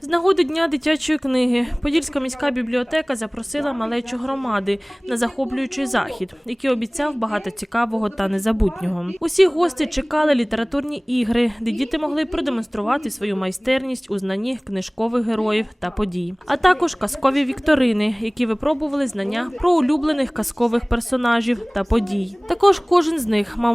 З нагоди дня дитячої книги Подільська міська бібліотека запросила малечу громади на захоплюючий захід, який обіцяв багато цікавого та незабутнього. Усі гості чекали літературні ігри, де діти могли продемонструвати свою майстерність у знанні книжкових героїв та подій, а також казкові вікторини, які випробували знання про улюблених казкових персонажів та подій. Також кожен з них мав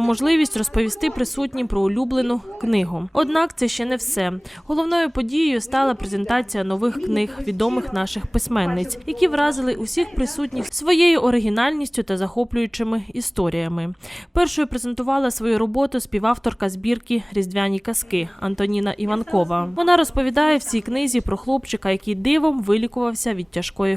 можливість розповісти присутнім про улюблену книгу. Однак це ще не все. Головною подією стала презентація нових книг відомих наших письменниць, які вразили усіх присутніх своєю оригінальністю та захоплюючими історіями. Першою презентувала свою роботу співавторка збірки Різдвяні казки Антоніна Іванкова. Вона розповідає в цій книзі про хлопчика, який дивом вилікувався від тяжкої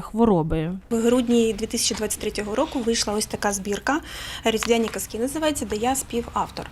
хвороби. В грудні 2023 року вийшла ось така збірка Різдвяні казки називається, де я співавтор.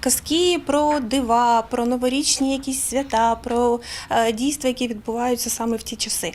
Казки про дива, про новорічні якісь свята, про е, дійства, які відбуваються саме в ті часи. Е,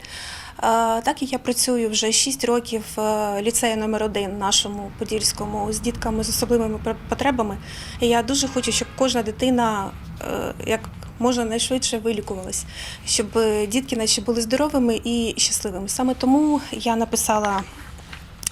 Так як я працюю вже 6 років в ліцеї номер 1 нашому подільському з дітками з особливими потребами, і я дуже хочу, щоб кожна дитина е, як можна найшвидше вилікувалась, щоб е, дітки наші були здоровими і щасливими. Саме тому я написала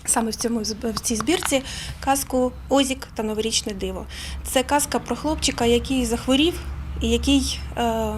саме в цьому в цій збірці казку Озік та новорічне диво. Це казка про хлопчика, який захворів і який е,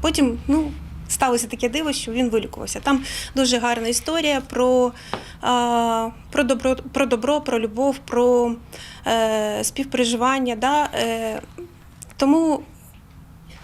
потім ну. Сталося таке диво, що він вилікувався. Там дуже гарна історія про, е, про, добро, про добро, про любов, про е, співпереживання. Да? Е, тому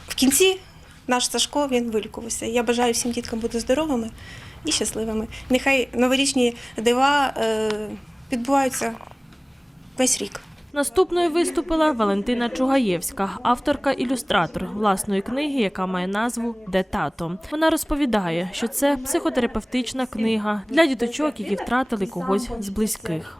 в кінці наш Сашко він вилікувався. Я бажаю всім діткам бути здоровими і щасливими. Нехай новорічні дива е, відбуваються весь рік. Наступною виступила Валентина Чугаєвська, авторка-ілюстратор власної книги, яка має назву Де тато. Вона розповідає, що це психотерапевтична книга для діточок, які втратили когось з близьких.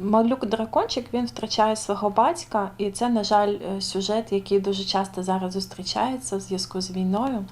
Малюк дракончик він втрачає свого батька, і це, на жаль, е, сюжет, який дуже часто зараз зустрічається в зв'язку з війною.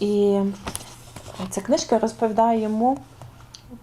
І ця книжка розповідає йому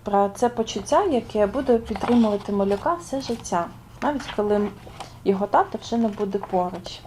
про це почуття, яке буде підтримувати малюка все життя, навіть коли його тато вже не буде поруч.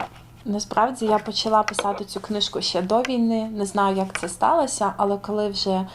Насправді я почала писати цю книжку ще до війни. Не знаю, як це сталося, але коли вже е,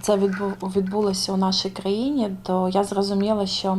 це відбулося у нашій країні, то я зрозуміла, що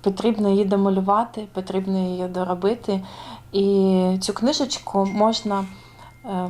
потрібно її домалювати, потрібно її доробити. І цю книжечку можна е,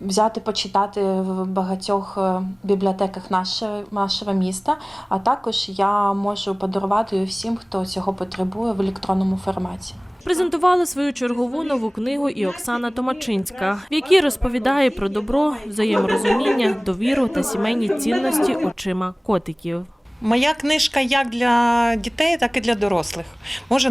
взяти, почитати в багатьох е, бібліотеках нашого, нашого міста, а також я можу подарувати всім, хто цього потребує в електронному форматі. Презентувала свою чергову нову книгу і Оксана Томачинська, в якій розповідає про добро, взаєморозуміння, довіру та сімейні цінності очима котиків. Моя книжка як для дітей, так і для дорослих. Може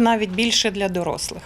навіть більше для дорослих.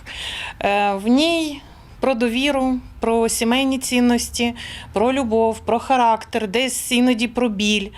Е, В ній про довіру, про сімейні цінності, про любов, про характер, десь іноді про біль,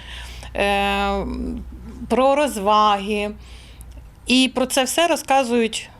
е, про розваги. І про це все розказують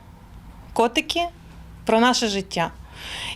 котики про наше життя.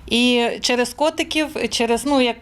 І через котиків, через, ну, як,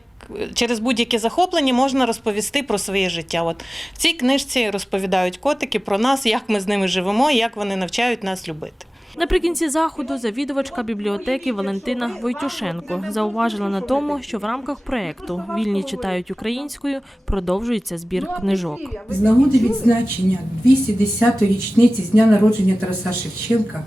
через будь-які захоплення можна розповісти про своє життя. От в цій книжці розповідають котики про нас, як ми з ними живемо як вони навчають нас любити. Наприкінці заходу завідувачка бібліотеки Валентина Войтюшенко зауважила на тому, що в рамках проекту Вільні читають українською продовжується збір книжок. З нагоди відзначення 210-ї річниці з дня народження Тараса Шевченка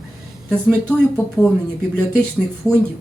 та з метою поповнення бібліотечних фондів,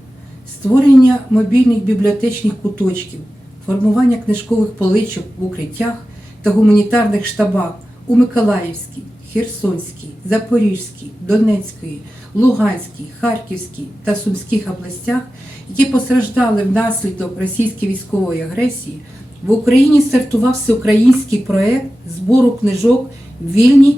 створення мобільних бібліотечних куточків, формування книжкових поличок в укриттях та гуманітарних штабах у Миколаївській, Херсонській, Запорізькій, Донецької, Луганській, Харківській та Сумських областях, які постраждали внаслідок російської військової агресії, в Україні стартував всеукраїнський проект збору книжок Вільні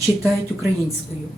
читають українською.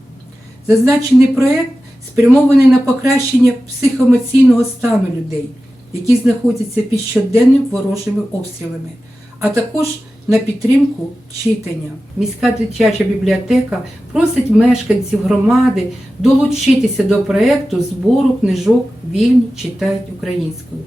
Зазначений проект спрямований на покращення психоемоційного стану людей, які знаходяться під щоденним ворожими обстрілами, а також на підтримку читання. Міська дитяча бібліотека просить мешканців громади долучитися до проекту збору книжок Вільні читають українською.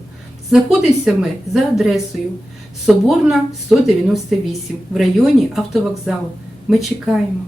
Знаходимося ми за адресою Соборна 198 в районі автовокзалу. Ми чекаємо.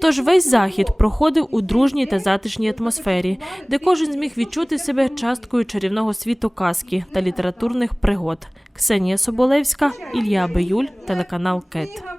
Тож весь захід проходив у дружній та затишній атмосфері, де кожен зміг відчути себе часткою чарівного світу казки та літературних пригод. Ксенія Соболевська, Ілля Биюль, телеканал КЕТ.